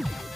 you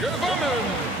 gewonnen!